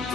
Hey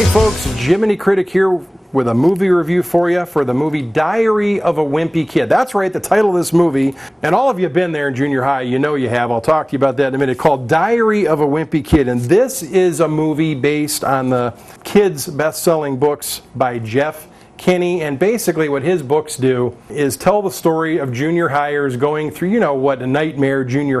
folks, Jiminy Critic here with a movie review for you for the movie Diary of a Wimpy Kid. That's right, the title of this movie, and all of you have been there in junior high, you know you have. I'll talk to you about that in a minute, called Diary of a Wimpy Kid. And this is a movie based on the kids' best selling books by Jeff Kinney, and basically what his books do is tell the story of junior hires going through, you know, what a nightmare junior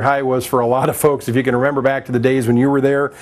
high was for a lot of folks. If you can remember back to the days when you were there,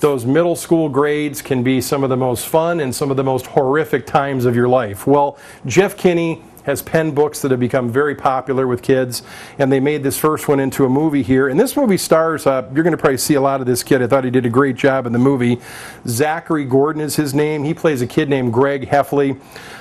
those middle school grades can be some of the most fun and some of the most horrific times of your life. Well, Jeff Kinney has penned books that have become very popular with kids, and they made this first one into a movie here. And this movie stars, uh, you're going to probably see a lot of this kid. I thought he did a great job in the movie. Zachary Gordon is his name. He plays a kid named Greg Heffley.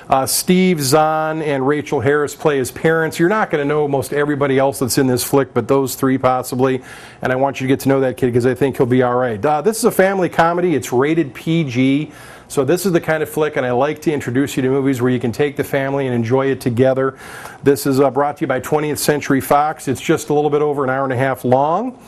Uh, Steve Zahn and Rachael Harris play his parents. You're not going to know most everybody else that's in this flick, but those three possibly. And I want you to get to know that kid because I think he'll be all right. Uh, this is a family comedy. It's rated PG. So this is the kind of flick, and I like to introduce you to movies where you can take the family and enjoy it together. This is uh, brought to you by 20th Century Fox. It's just a little bit over an hour and a half long,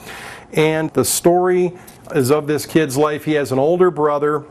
and the story is of this kid's life. He has an older brother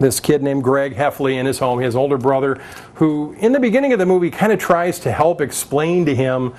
this kid named Greg Heffley in his home. He has an older brother who, in the beginning of the movie, kind of tries to help explain to him,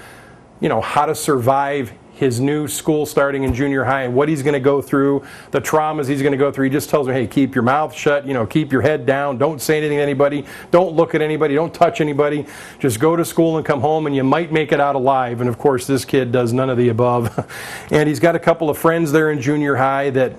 you know, how to survive his new school starting in junior high and what he's going to go through, the traumas he's going to go through. He just tells me, hey, keep your mouth shut, you know, keep your head down, don't say anything to anybody, don't look at anybody, don't touch anybody, just go to school and come home and you might make it out alive. And of course, this kid does none of the above. and he's got a couple of friends there in junior high that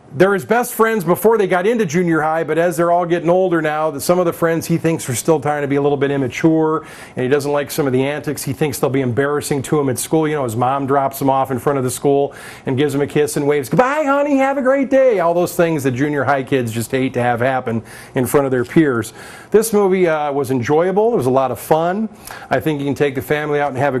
they're his best friends before they got into junior high, but as they're all getting older now, some of the friends he thinks are still trying to be a little bit immature, and he doesn't like some of the antics. He thinks they'll be embarrassing to him at school. You know, his mom drops him off in front of the school and gives him a kiss and waves, "Goodbye, honey. Have a great day." All those things that junior high kids just hate to have happen in front of their peers. This movie uh, was enjoyable. It was a lot of fun. I think you can take the family out and have a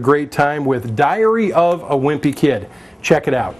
great time with Diary of a Wimpy Kid. Check it out.